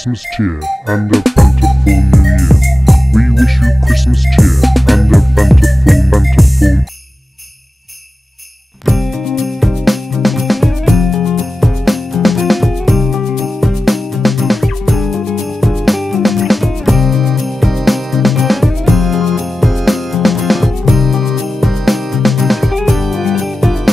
Christmas cheer and a bountiful new year. We wish you Christmas cheer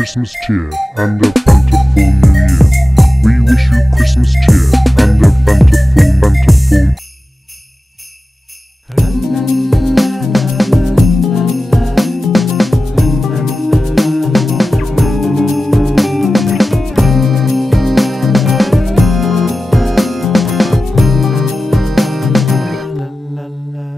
Christmas cheer and a bountiful new year. We wish you Christmas cheer and a bountiful, bountiful.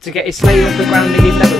To get his sleigh off the ground need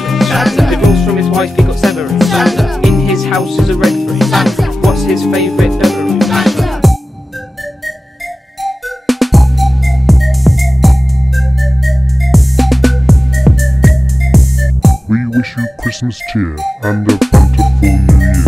house a red fruit. Santa. What's his favourite? Santa. We wish you Christmas cheer and a bountiful new year.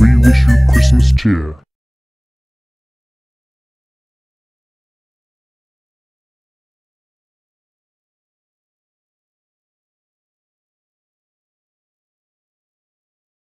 We wish you Christmas cheer